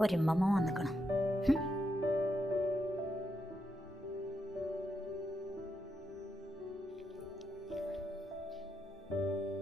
ഒരുമ്മമ്മ വന്നിക്കണം.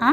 ആ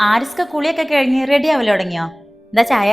ആരിസ്ക കുളിയൊക്കെ കഴിഞ്ഞ് റെഡി ആവല്ലോ തുടങ്ങിയോ? എന്താ ചായ?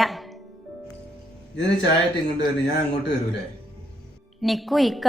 ഇതിന് ചായ ഇങ്ങോട്ട് വരും ഞാൻ അങ്ങോട്ട് വരൂലേ? നിക്കു ഇക്ക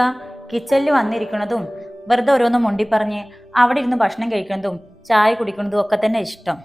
കിച്ചണിൽ വന്നിരിക്കണതും വെറുതെ ഓരോന്ന് മുണ്ടി പറഞ്ഞ് അവിടെ ഇരുന്ന് ഭക്ഷണം കഴിക്കുന്നതും ചായ കുടിക്കുന്നതും ഒക്കെ തന്നെ ഇഷ്ടം.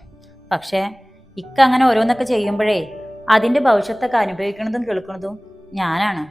പക്ഷേ ഇക്ക അങ്ങനെ ഓരോന്നൊക്കെ ചെയ്യുമ്പോഴേ അതിന്റെ ഭവിഷ്യത്തൊക്കെ അനുഭവിക്കുന്നതും കേൾക്കുന്നതും ഞാനാണ്.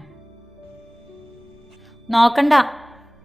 നോക്കണ്ട.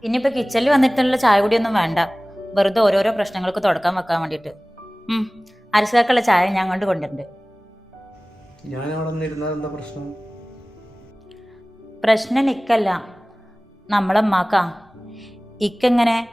ഇനിയിപ്പോൾ കിച്ചണിൽ വന്നിട്ടുള്ള ചായ കുടിയൊന്നും വേണ്ട. വെറുതെ ഓരോരോ പ്രശ്നങ്ങൾക്ക് തുടക്കം വെക്കാൻ വേണ്ടിയിട്ട്. അരസാക്കുള്ള ചായ ഞാൻ കൊണ്ട് കൊണ്ടുണ്ട് പ്രശ്നം? ഇക്കല്ല. നിക്കല്ല നമ്മളെ അമ്മാക്കാ ഇക്കങ്ങനെ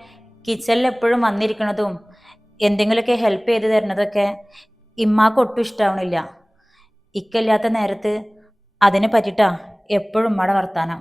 കിച്ചണിൽ എപ്പോഴും വന്നിരിക്കണതും എന്തെങ്കിലുമൊക്കെ ഹെൽപ്പ് ചെയ്ത് തരുന്നതൊക്കെ ഇമ്മാക്ക് ഒട്ടും ഇഷ്ടാവണില്ല. ഇക്കല്ലാത്ത നേരത്ത് അതിനെ പറ്റിട്ടാ എപ്പോഴും ഉമ്മയുടെ വർത്താനം.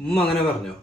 ഉമ്മ അങ്ങനെ പറഞ്ഞോ?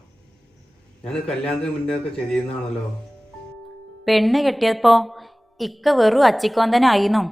ഞാൻ കല്യാണത്തിന് മുന്നേ ഒക്കെ ചെയ്തിരുന്നാണല്ലോ പെണ്ണ് കെട്ടിയപ്പോ ഇക്ക വെറും അച്ചിക്കോന്തനായിരുന്നു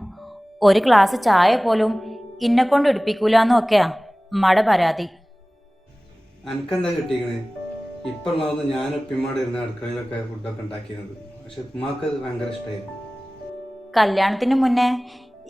ഒരു ഗ്ലാസ് ചായ പോലും ഇന്നെ കൊണ്ട് എടുപ്പിക്കൂലെന്നും ഒക്കെയാ ഉമ്മയുടെ പരാതി. എനിക്കെന്താ കിട്ടിക്കണേ? ഇപ്പം ഉള്ളതൊന്നും ഞാൻ ഉപ്പിമ്മയുടെ ഇരുന്ന അടുക്കളയിലൊക്കെ ഫുഡൊക്കെ ഉണ്ടാക്കിയിരുന്നത്. പക്ഷെ ഉമ്മാക്ക് ഭയങ്കര ഇഷ്ടമായിരുന്നു കല്യാണത്തിന് മുന്നേ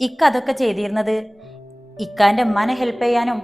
ഇക്ക അതൊക്കെ ചെയ്തിരുന്നത്? ഇക്കാന്റെ ഉമ്മാനെ ഹെൽപ്പ് ചെയ്യാനും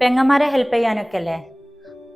പെങ്ങന്മാരെ ഹെൽപ്പ് ചെയ്യാനും ഒക്കെ അല്ലേ?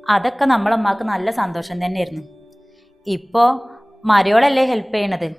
അതൊക്കെ നമ്മളമ്മക്ക് നല്ല സന്തോഷം തന്നെയായിരുന്നു. ഇപ്പോ മരയോളല്ലേ ഹെൽപ്പ് ചെയ്യണത്?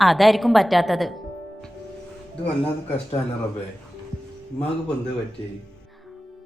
അതായിരിക്കും പറ്റാത്തത്. ഇത് വല്ലാതെ കഷ്ടമല്ല റബ്ബേ. ഉമ്മാക്ക് ഇപ്പം എന്ത് പറ്റി?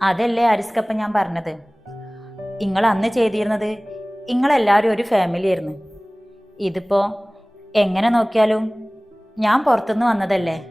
അതല്ലേ അരിസ്കപ്പം ഞാൻ പറഞ്ഞത്. നിങ്ങൾ അന്ന് ചെയ്തിരുന്നത് നിങ്ങളെല്ലാവരും ഒരു ഫാമിലി ആയിരുന്നു. ഇതിപ്പോൾ എങ്ങനെ നോക്കിയാലും ഞാൻ പുറത്തുനിന്ന് വന്നതല്ലേ?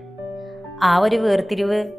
ആ ഒരു വേർതിരിവ്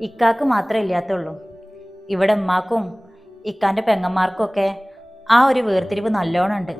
ഇക്കാക്ക് മാത്രമേ ഇല്ലാത്തുള്ളൂ. ഇവിടെ ഉമ്മാക്കും ഇക്കാന്റെ പെങ്ങന്മാർക്കൊക്കെ ആ ഒരു വേർതിരിവ് നല്ലോണം ഉണ്ട്.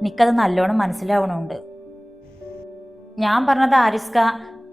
എനിക്കത് നല്ലോണം മനസ്സിലാവണമുണ്ട് ഞാൻ പറഞ്ഞത് ആരിസ്ക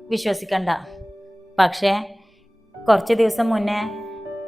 വിശ്വസിക്കണ്ട. പക്ഷേ കുറച്ച് ദിവസം മുന്നേ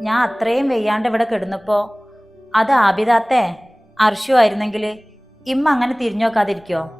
ഞാൻ അത്രയും വെയ്യാണ്ട് ഇവിടെ കിടന്നപ്പോൾ അത് ആബിദാത്തെ അർഷു ആയിരുന്നെങ്കിൽ ഇമ്മ അങ്ങനെ തിരിഞ്ഞു നോക്കാതിരിക്കോ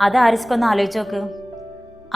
അത് ആരിസ്കൊന്ന് ആലോചിച്ച് നോക്ക്.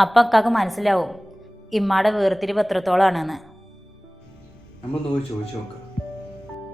അപ്പം അക്കാക്ക് മനസ്സിലാവും. ഇമ്മയുടെ വേർതിരിവ് എത്രത്തോളാണെന്ന്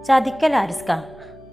ചതിക്കൽ ആരിസ്ക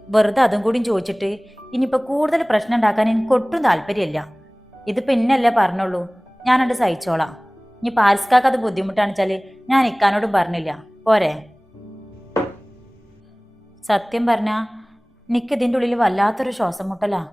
വെറുതെ അതും കൂടി ചോദിച്ചിട്ട് ഇനിയിപ്പോൾ കൂടുതൽ പ്രശ്നം ഉണ്ടാക്കാൻ എനിക്ക് ഒട്ടും താല്പര്യമില്ല. ഇത് പിന്നല്ലേ പറഞ്ഞുള്ളൂ. ഞാനത് സഹിച്ചോളാം. ഇനി പാരിസ്കാക്ക് അത് ബുദ്ധിമുട്ടാണ് വെച്ചാൽ ഞാൻ ഇക്കാനോടും പറഞ്ഞില്ല. പോരെ. സത്യം പറഞ്ഞാൽ നിക്ക് ഇതിന്റെ ഉള്ളിൽ വല്ലാത്തൊരു ശ്വാസം മുട്ടലാ.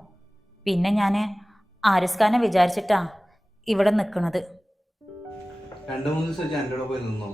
പിന്നെ ഞാൻ ആരിസ്കാനെ വിചാരിച്ചിട്ടാ ഇവിടെ നിൽക്കുന്നത് രണ്ട് മൂന്ന് ദിവസം എന്റെ കൂടെ പോയി നിന്നോ.